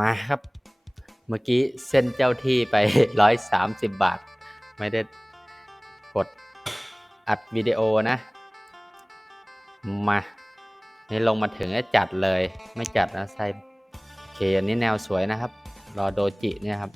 มาครับ เมื่อกี้เส้นเจ้าที่ไปร้อยสามสิบบาท ไม่ได้กดอัดวิดีโอนะ มานี่ลงมาถึงก็จัดเลย ไม่จัดนะใส่เคอันนี้แนวสวยนะครับ รอโดจิเนี่ยครับ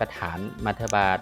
กระฐานมัทบาท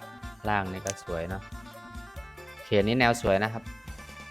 ล่างนี่ก็สวยเนาะเคอันนี้แนวสวยนะครับ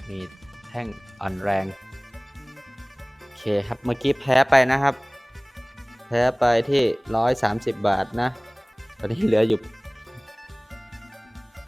มีแท่งอ่อนแรง โอเคครับ เมื่อกี้แพ้ไปนะครับ แพ้ไปที่130บาทนะ ตอนนี้เหลืออยู่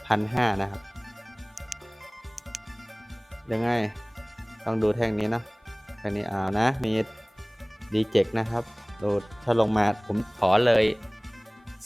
พันห้านะครับ ยังไง ต้องดูแท่งนี้นะแท่งนี้เอานะ มีดีเจกนะครับดูถ้าลงมาผมขอเลย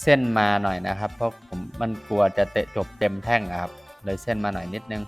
เส้นมาหน่อยนะครับ เพราะผมมันกลัวจะเตะจบเต็มแท่งอะครับ เลยเส้นมาหน่อยนิดนึง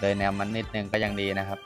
เลยแนวมันนิดนึงก็ยังดีนะครับ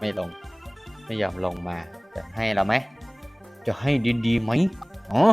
ไม่ลง ไม่ยอมลงมาจะให้เราไหม จะให้ดีๆไหมอ๋อ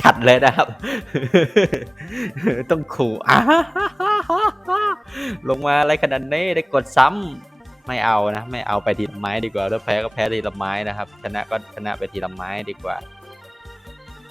จัดเลยนะครับ ต้องขู่ลงมาอะไรขนาดนี้ได้กดซ้ำไม่เอานะ ไม่เอาไปทีละไม้ดีกว่าถ้าแพ้ก็แพ้ทีละไม้นะครับ ชนะก็ชนะไปทีละไม้ดีกว่า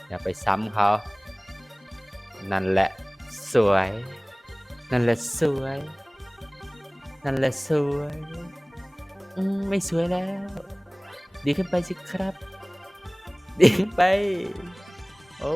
อย่าไปซ้ำเขานั่นแหละสวย นั่นแหละสวย นั่นแหละสวย ไม่สวยแล้ว ดีขึ้นไปสิครับ ดีขึ้นไป โอ้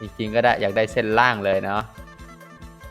จริงๆก็ได้อยากได้เส้นล่างเลยเนาะ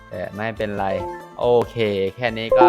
แต่ไม่เป็นไร โอเค แค่นี้ก็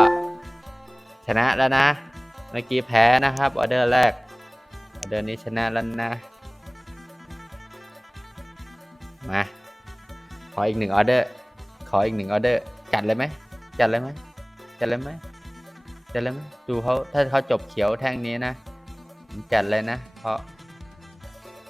ชนะแล้วนะ เมื่อกี้แพ้นะครับออเดอร์แรกออเดอร์นี้ชนะแล้วนะมาขออีกหนึ่งออเดอร์ขออีกหนึ่งออเดอร์จัดเลยไหมจัดเลยไหมจัดเลยไหม จัดเลยไหมดูเขาถ้าเขาจบเขียวแท่งนี้นะจัดเลยนะ เพราะ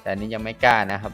แต่นี้ยังไม่กล้านะครับ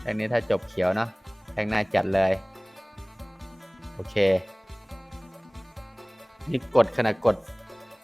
แท่งนี้ถ้าจบเขียวเนาะแท่งหน้าจัดเลย โอเค นี่กดขนาดกด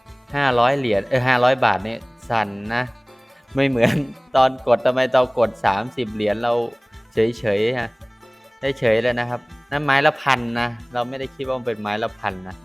500เหรียญเออ500บาทนี่สั่นนะ ไม่เหมือนตอนกดทำไมเรากด30เหรียญเราเฉยๆฮะได้เฉยเลยนะครับนั่นไม้ละพันนะ เราไม่ได้คิดว่ามันเป็นไม้ละพันนะ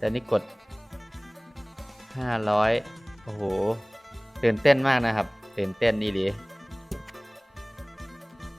แต่นี่กด 500 โอ้โหตื่นเต้นมากนะครับตื่นเต้นนี่หลี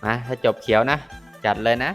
มาถ้าจบเขียวนะ จัดเลยนะ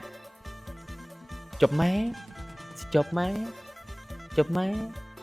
จบไหมจบไหมจบไหม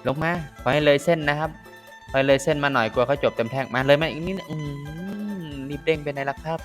ลงมาขอให้เลยเส้นนะครับขอให้เลยเส้นมาหน่อยกลัวเขาจบเต็มแท่งมาเลยมาอีกนิดนึงอืมรีบเด้งไปไหนล่ะครับ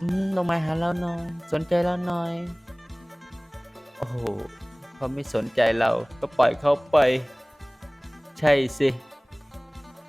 อืมลงมาหาเราหน่อย สนใจเราหน่อย โอ้โห เขาไม่สนใจเราก็ปล่อยเขาไป ใช่สิ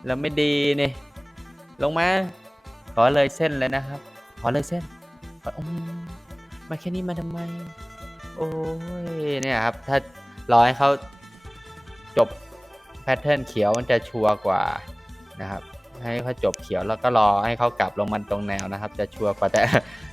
เราไม่ดีนี่ลงมา ขอเลยเส้นเลยนะครับ ขอเลยเส้นขอมมาแค่นี้มาทำไม โอ้ยเนี่ยครับ ถ้ารอให้เขาจบแพทเทิร์นเขียวมันจะชัวร์กว่านะครับ ให้เขาจบเขียวแล้วก็รอให้เขากลับลงมันตรงแนวนะครับ จะชัวร์กว่าแต่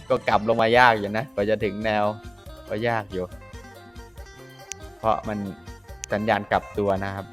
ก็กลับลงมายากอยู่นะกว่าจะถึงแนวก็ยากอยู่ เพราะมันสัญญาณกลับตัวนะครับ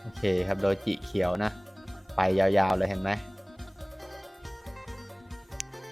โอเคครับโดจิเขียวนะ ไปยาวๆเลยเห็นไหม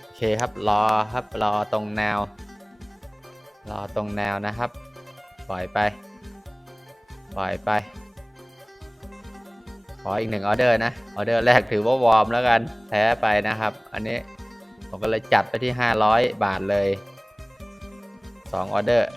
โอเคครับรอครับรอตรงแนว รอตรงแนวนะครับ ปล่อยไป ปล่อยไป ขออีกหนึ่งออเดอร์นะ ออเดอร์แรกถือว่าวอร์มแล้วกันแพ้ไปนะครับ อันนี้ผมก็เลยจัดไปที่ 500 บาทเลย2ออเดอร์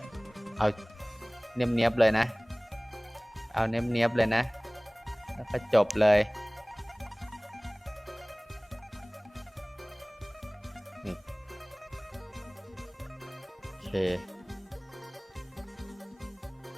เอา เนียบๆเลยนะ เอาเนียบๆเลยนะ แล้วก็จบเลยนี่โอเค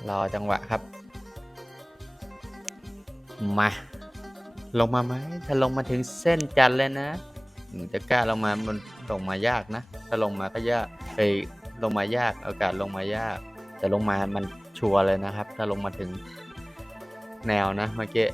รอจังหวะครับ มา ลงมาไหมถ้าลงมาถึงเส้นจันเลยนะจะกล้าลงมา มันลงมายากนะ ถ้าลงมาก็ยากเอ้ยลงมายาก โอกาสลงมายาก แต่ลงมามัน ชัวร์เลยนะครับ ถ้าลงมาถึงแนวนะเมื่อกี้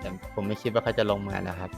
แต่ผมไม่คิดว่าเขาจะลงมานะครับ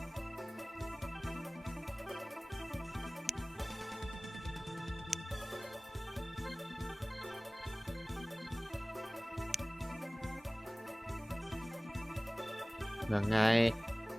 ยังไง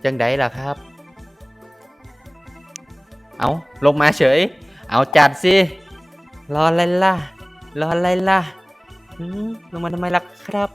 จังไดล่ะครับ เอาลงมาเฉย เอาจัดสิ รออะไรล่ะ รออะไรล่ะ ลงมาทำไมล่ะครับ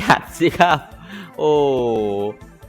จัดสิครับ โอ้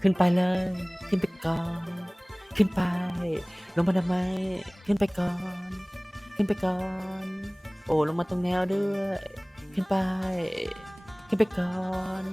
ขึ้นไปเลย ขึ้นไปก่อน ขึ้นไป ลงมาทำไม ขึ้นไปก่อน ขึ้นไปก่อน โอ้ ลงมาตรงแนวด้วย ขึ้นไป ขึ้นไปก่อน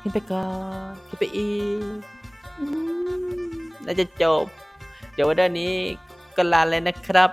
ขึ้นไปก่อน ขึ้นไปอีกน่าจะจบ จบว้ด้านนี้ก็ลาเลยนะครับ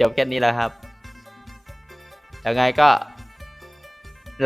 จบแค่นี้แล้วครับ ยังไงก็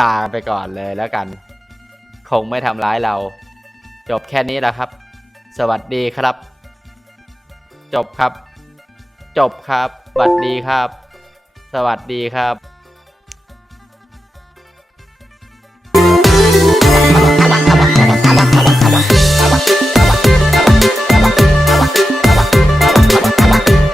ลาไปก่อนเลยแล้วกัน คงไม่ทำร้ายเรา จบแค่นี้แหละครับ สวัสดีครับ จบครับ จบครับสวัสดีครับ สวัสดีครับ